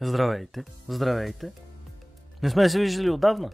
Здравейте, здравейте. Не сме се виждали отдавна.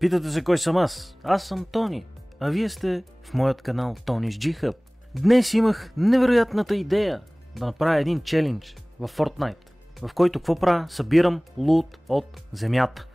Питате се кой съм аз. Аз съм Тони, а вие сте в моят канал Тони's G-Hub. Днес имах невероятната идея да направя един челендж в Fortnite, в който какво правя? Събирам лут от земята.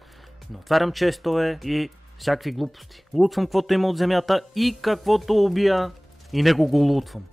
Но отварям честове и всякакви глупости. Лутвам каквото има от земята и каквото убия и него го лутвам.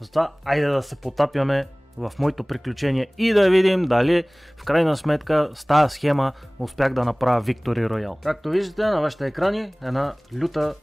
Затова айде да се потапяме в моето приключение и да видим дали в крайна сметка с тази схема успях да направя Victory Royale. Както виждате на вашите екрани, една люта,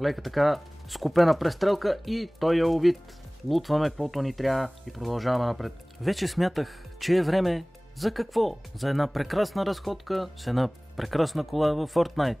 лека така скупена престрелка и той е убит. Лутваме каквото ни трябва и продължаваме напред. Вече смятах, че е време за какво? За една прекрасна разходка с една прекрасна кола в Fortnite.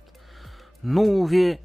Но вие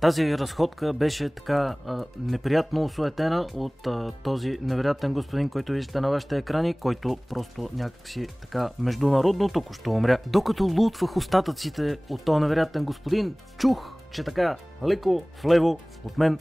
тази разходка беше така а, неприятно осуетена от а, този невероятен господин, който виждате на вашите екрани, който просто някакси така международно току-що умря. Докато лутвах остатъците от този невероятен господин, чух, че така леко влево от мен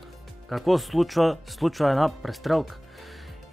какво се случва? Случва една престрелка.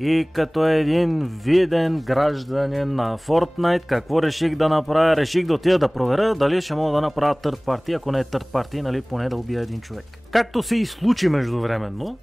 И като един виден гражданин на Fortnite, какво реших да направя? Реших да отида да проверя дали ще мога да направя търд парти, ако не е търд парти, нали поне да убия един човек. Както се и случи междувременно,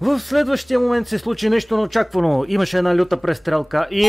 в следващия момент се случи нещо неочаквано. Имаше една люта престрелка и...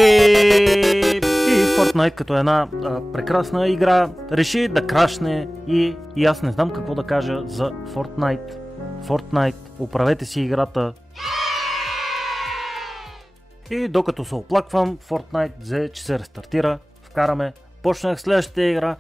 И Fortnite като една а, прекрасна игра реши да крашне и... И аз не знам какво да кажа за Fortnite. Fortnite, оправете си играта, и докато се оплаквам, Fortnite взе, че се рестартира, вкараме, почнах следващата игра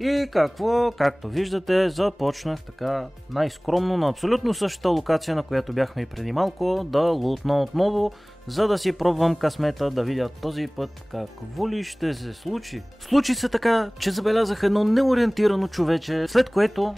и какво, както виждате, започнах така най-скромно на абсолютно същата локация, на която бяхме и преди малко, да лутна отново, за да си пробвам късмета да видя този път какво ли ще се случи. Случи се така, че забелязах едно неориентирано човече, след което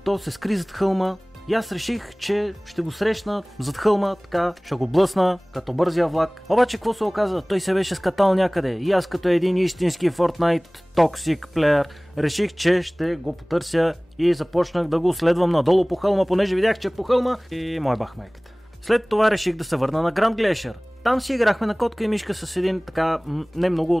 то се скри зад хълма, и аз реших, че ще го срещна зад хълма, така, ще го блъсна, като бързия влак. Обаче, какво се оказа? Той се беше скатал някъде. И аз като един истински Fortnite токсик плеер, реших, че ще го потърся и започнах да го следвам надолу по хълма, понеже видях, че е по хълма и мой бах майката. След това реших да се върна на Grand Glacier. Там си играхме на котка и мишка с един така не много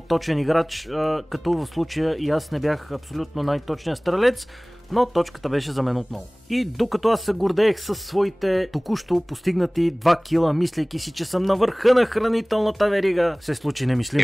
точен играч, като в случая и аз не бях абсолютно най-точният стрелец, но точката беше за мен отново. И докато аз се гордеех с своите току-що постигнати 2 кила, мислейки си, че съм на върха на хранителната верига, се случи немислимо.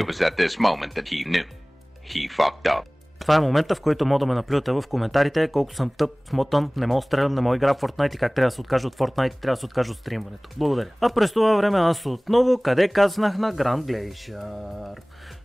Това е момента, в който мога да ме наплюете в коментарите, колко съм тъп, смотан, не мога стрелям, не мога игра в Fortnite и как трябва да се откажа от Fortnite, трябва да се откажа от стримването. Благодаря. А през това време аз отново, къде казнах на Grand Glacier.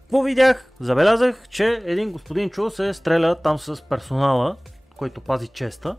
Какво видях? Забелязах, че един господин Чу се стреля там с персонала който пази честа.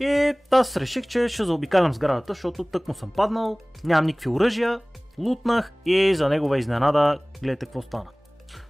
И аз реших, че ще заобикалям сградата, защото тък му съм паднал, нямам никакви оръжия, лутнах и за негова изненада гледайте какво стана.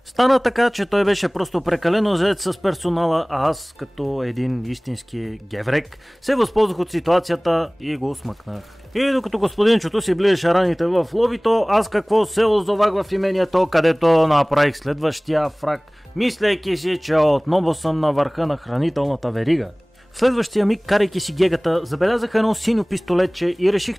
Стана така, че той беше просто прекалено зает с персонала, а аз като един истински геврек се възползвах от ситуацията и го смъкнах. И докато господинчето си ближеше раните в ловито, аз какво се озовах в имението, където направих следващия фраг, мислейки си, че отново съм на върха на хранителната верига. Следващия миг, карайки си гегата, забелязах едно синьо пистолетче и реших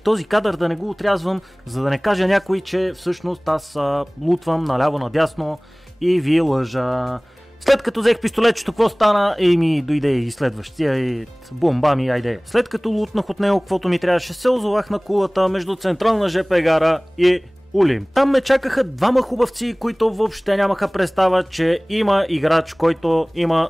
този кадър да не го отрязвам, за да не каже някой, че всъщност аз а, лутвам наляво надясно и ви лъжа. След като взех пистолетчето, какво стана? Ей ми дойде и следващия и бомба ми, айде. След като лутнах от него, каквото ми трябваше, се озовах на кулата между централна ЖП гара и Улим. Там ме чакаха двама хубавци, които въобще нямаха представа, че има играч, който има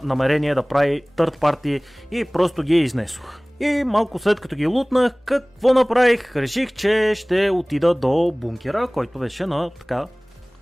намерение да прави търд парти и просто ги изнесох. И малко след като ги лутнах, какво направих? Реших, че ще отида до бункера, който беше на така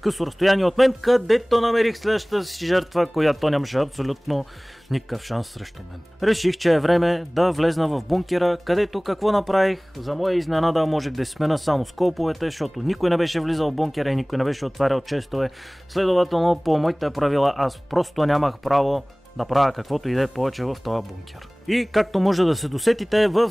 късо разстояние от мен, където намерих следващата си жертва, която нямаше абсолютно никакъв шанс срещу мен. Реших, че е време да влезна в бункера, където какво направих? За моя изненада можех да смена само скоповете, защото никой не беше влизал в бункера и никой не беше отварял честове. Следователно, по моите правила, аз просто нямах право да правя каквото и да е повече в този бункер. И както може да се досетите, в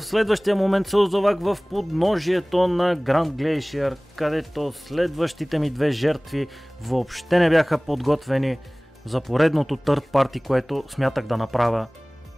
следващия момент се озовах в подножието на Гранд Глейшер, където следващите ми две жертви въобще не бяха подготвени за поредното търд парти, което смятах да направя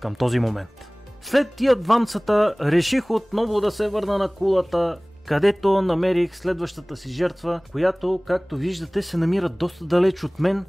към този момент. След тия двамцата реших отново да се върна на кулата където намерих следващата си жертва, която, както виждате, се намира доста далеч от мен,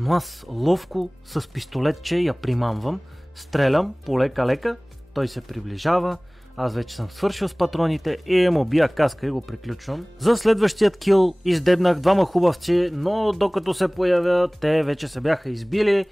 но аз ловко с пистолетче я примамвам, стрелям полека-лека, той се приближава, аз вече съм свършил с патроните и му бия каска и го приключвам. За следващият кил издебнах двама хубавци, но докато се появят, те вече се бяха избили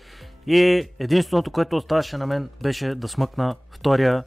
и единственото, което оставаше на мен беше да смъкна втория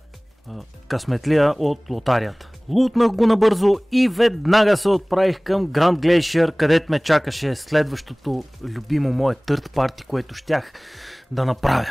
късметлия от лотарията. Лутнах го набързо и веднага се отправих към Гранд Глейшер, където ме чакаше следващото любимо мое търт парти, което щях да направя.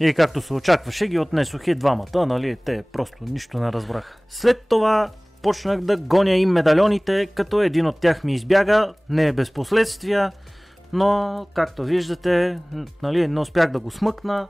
И както се очакваше, ги отнесох и двамата, нали, те просто нищо не разбраха. След това почнах да гоня им медальоните, като един от тях ми избяга, не е без последствия, но както виждате, нали, не успях да го смъкна,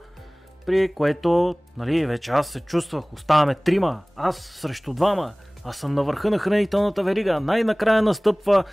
при което нали, вече аз се чувствах, оставаме трима, аз срещу двама, аз съм на върха на хранителната верига, най-накрая настъпва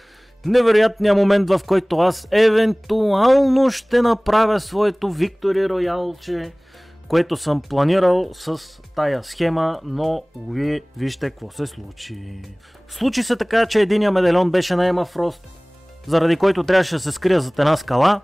невероятният момент, в който аз евентуално ще направя своето Victory Royale, което съм планирал с тая схема, но вие вижте какво се случи. Случи се така, че единия медальон беше на Ема Фрост, заради който трябваше да се скрия зад една скала,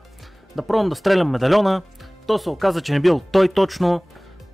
да пробвам да стрелям медальона, то се оказа, че не бил той точно,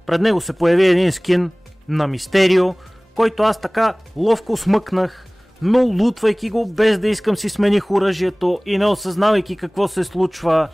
пред него се появи един скин на Мистерио, който аз така ловко смъкнах, но лутвайки го без да искам си смених оръжието и не осъзнавайки какво се случва,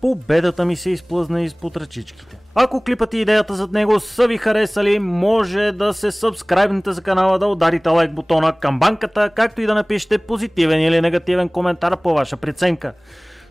победата ми се изплъзна изпод ръчичките. Ако клипът и идеята зад него са ви харесали, може да се сабскрайбнете за канала, да ударите лайк бутона към банката, както и да напишете позитивен или негативен коментар по ваша преценка.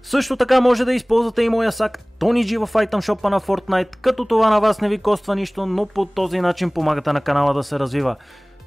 Също така може да използвате и моя сак TonyG в Item Shop на Fortnite, като това на вас не ви коства нищо, но по този начин помагате на канала да се развива.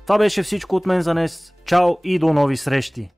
Това беше всичко от мен за днес. Чао и до нови срещи!